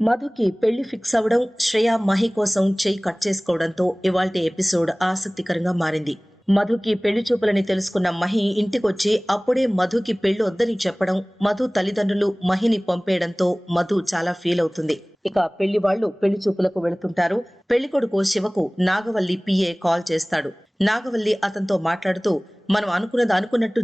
మధుకి పెళ్ళి ఫిక్స్ అవడం శ్రేయ మహి కోసం చేయి కట్ చేసుకోవడంతో ఇవాల్టి ఎపిసోడ్ ఆసక్తికరంగా మారింది. మధుకి పెళ్ళి చూపులని తెలుసుకున్న మహి ఇంటికొచ్చి అప్పుడే మధుకి పెళ్ళి వద్దని చెప్పడం మధు తల్లిదండ్రులు మహిని పంపేయడంతో మధు చాలా ఫీల్ అవుతుంది. ఇక పెళ్ళి వాళ్ళు పెళ్ళి చూపులకు వెళుతుంటారు. పెళ్ళి కొడుకు శివకు నాగవల్లి పిఏ కాల్ చేస్తాడు. నాగవల్లి అతనితో మాట్లాడుతూ మనం అనుకున్నది అనుకున్నట్టు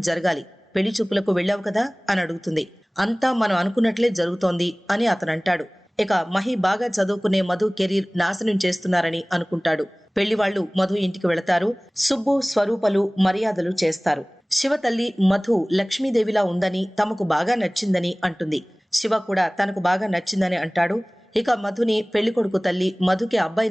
జరగాలి. పెళ్ళి చూపులకు వెళ్ళావు కదా? అని అడుగుతుంది. అంతా మనం అనుకున్నట్లే జరుగుతోంది అని అతను అంటాడు ఇక మహి బాగా చదువుకునే మధు కెరీర్ నాశనం చేస్తున్నారని అనుకుంటాడు. పెళ్ళివాళ్ళు మధు ఇంటికి వెళతారు. సుబ్బు స్వరూపలు మర్యాదలు చేస్తారు. శివ తల్లి మధు లక్ష్మీదేవిలా ఉందని తమకు బాగా నచ్చిందని అంటుంది. శివ కూడా తనకు బాగా నచ్చిందని అంటాడు. ఇక మధుని పెళ్ళికొడుకు తల్లి మధుకి అబ్బాయి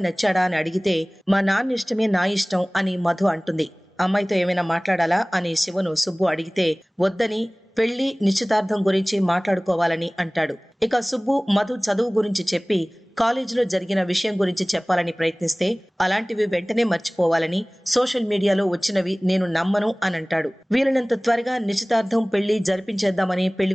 నచ్చాడా అని అడిగితే మా నాన్న ఇష్టమే నా ఇష్టం అని మధు అంటుంది. అమ్మాయితో ఏమైనా మాట్లాడాలా? అని శివను సుబ్బు అడిగితే వద్దని పెళ్ళి నిశ్చితార్థం గురించి మాట్లాడుకోవాలని అంటాడు. ఇక సుబ్బు మధు చదువు గురించి చెప్పి కాలేజీలో జరిగిన విషయం గురించి చెప్పాలని ప్రయత్నిస్తే అలాంటివి వెంటనే మర్చిపోవాలని సోషల్ మీడియాలో వచ్చినవి నేను నమ్మను అని అంటాడు వీలైనంత త్వరగా నిశ్చితార్థం పెళ్ళి జరిపించేద్దామని పెళ్ళి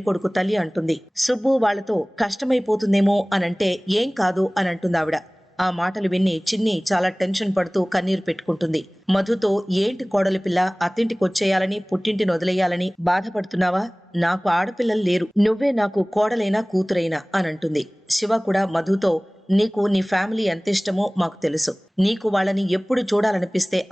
కొడుకు తల్లి అంటుంది. సుబ్బు వాళ్ళతో కష్టమైపోతుందేమో అనంటే ఏం కాదు అని అంటుంది ఆవిడ. ఆ మాటలు విని చిన్ని చాలా టెన్షన్ పడుతూ కన్నీరు పెట్టుకుంటుంది. మధుతో ఏంటి కోడలి పిల్ల అత్తింటికి వచ్చేయాలని పుట్టింటిని వదిలేయాలని బాధపడుతున్నావా? నాకు ఆడపిల్లలు లేరు. నువ్వే నాకు కోడలైనా కూతురైనా అని అంటుంది. శివ కూడా మధుతో నీకు నీ ఫ్యామిలీ ఎంత ఇష్టమో మాకు తెలుసు. నీకు వాళ్ళని ఎప్పుడు చూడాలనిపిస్తే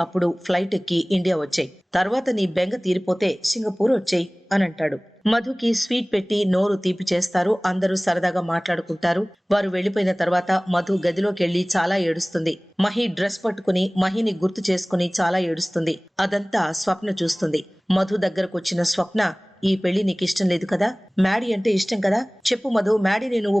అప్పుడు ఫ్లైట్ ఎక్కి ఇండియా వచ్చేయి. తర్వాత నీ బెంగ తీరిపోతే సింగపూర్ వచ్చేయి అని అంటాడు. మధుకి స్వీట్ పెట్టి నోరు తీపి చేస్తారు. అందరూ సరదాగా మాట్లాడుకుంటారు. వారు వెళ్ళిపోయిన తర్వాత మధు గదిలోకి వెళ్ళి చాలా ఏడుస్తుంది. మహి డ్రెస్ పట్టుకుని మహిని గుర్తు చేసుకుని చాలా ఏడుస్తుంది. అదంతా స్వప్న చూస్తుంది. మధు దగ్గరకు వచ్చిన స్వప్న ఈ పెళ్ళి నీకు ఇష్టం లేదు కదా? మ్యాడీ అంటే ఇష్టం కదా? చెప్పు మధు మ్యాడీని నువ్వు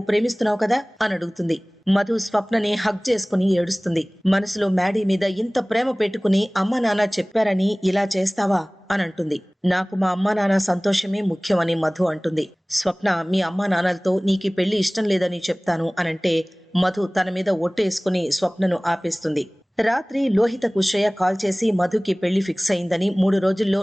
ప్రేమిస్తున్నావు కదా? అని అడుగుతుంది. మధు స్వప్నని హగ్ చేసుకుని ఏడుస్తుంది. మనసులో మ్యాడీ మీద ఇంత ప్రేమ పెట్టుకుని అమ్మ నాన్న చెప్పారని ఇలా చేస్తావా? అని అంటుంది. నాకు మా అమ్మా నాన్న సంతోషమే ముఖ్యమని మధు అంటుంది. స్వప్న మీ అమ్మా నాన్నలతో నీకు పెళ్ళి ఇష్టం లేదని చెప్తాను అనంటే మధు తన మీద ఒట్టేసుకుని స్వప్నను ఆపేస్తుంది. రాత్రి లోహితకు శ్రేయ కాల్ చేసి మధుకి పెళ్ళి ఫిక్స్ అయిందని మూడు రోజుల్లో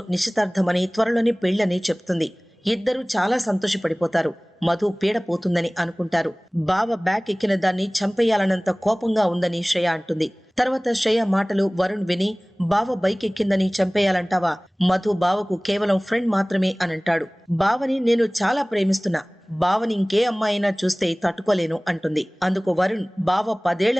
నిశ్చితార్థమని త్వరలోనే పెళ్ళని చెప్తుంది. ఇద్దరూ చాలా సంతోషపడిపోతారు. మధు పీడ పోతుందని అనుకుంటారు. బావ బ్యాక్ ఎక్కిన దాన్ని చంపేయాలన్నంత కోపంగా ఉందని శ్రేయ అంటుంది. తర్వాత శ్రేయ మాటలు వరుణ్ విని బావ బైక్ ఎక్కిందని చంపేయాలంటావా? మధు బావకు కేవలం ఫ్రెండ్ మాత్రమే అని అంటాడు బావని నేను చాలా ప్రేమిస్తున్నా. బావని ఇంకే అమ్మాయినా చూస్తే తట్టుకోలేను అంటుంది. అందుకు వరుణ్ బావ పదేళ్ళ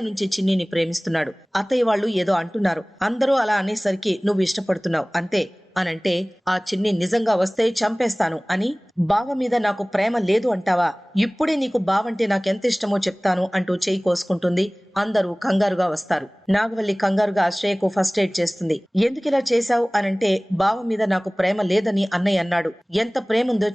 నుంచి చిన్నిని ప్రేమిస్తున్నాడు. అత్తయ్య వాళ్ళు ఏదో అంటున్నారు. అందరూ అలా అనేసరికి నువ్వు ఇష్టపడుతున్నావు అంతే అనంటే ఆ చిన్ని నిజంగా వస్తే చంపేస్తాను అని బావ మీద నాకు ప్రేమ లేదు అంటావా? ఇప్పుడే నీకు బావంటే నాకెంత ఇష్టమో చెప్తాను అంటూ చేయి కోసుకుంటుంది. అందరూ కంగారుగా వస్తారు. నాగవల్లి కంగారుగా శ్రేయకు ఫస్ట్ ఎయిడ్ చేస్తుంది. ఎందుకు ఇలా చేశావు? అనంటే బావ మీద నాకు ప్రేమ లేదని అన్నయ్య అన్నాడు. ఎంత ప్రేమ ఉందో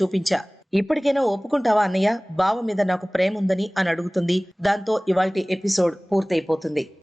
చూపించా. ఇప్పటికైనా ఒప్పుకుంటావా అన్నయ్య? బావ మీద నాకు ప్రేమ ఉందని అని అడుగుతుంది. దాంతో ఇవాల్టి ఎపిసోడ్ పూర్తయిపోతుంది.